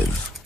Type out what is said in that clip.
live.